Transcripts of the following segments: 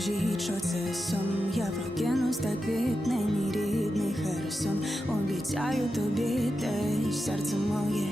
скажіть, що це сон. Я прокинусь так квітне, мій рідний Херсон. Обіцяю тобі те серце моє.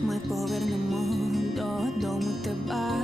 Ми повернемо додому тебе.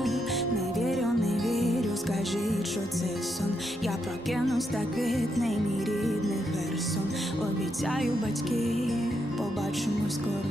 Не вірю, не вірю, скажіть, що це сон. Я прокинусь так квітне, мій рідний Херсон. Обіцяю батьки, побачимо скоро.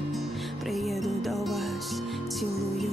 Приїду до вас, цілую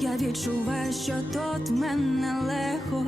Я відчуваю, що тут мене легко.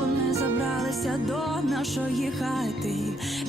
Вони забралися до нашої хати,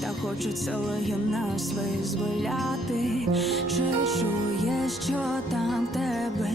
та хочуть село нас визволяти. Чи чуєш, що там тебе?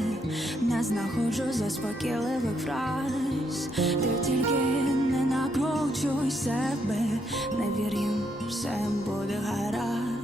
Не знаходжу заспокійливих фраз. Ти тільки не накручуй себе, не вір їм, все буде гаразд.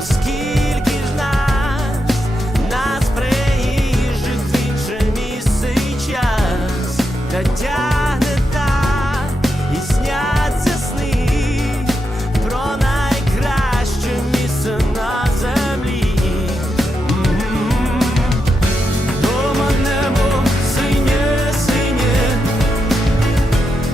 Оскільки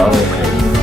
Oh. Hayden.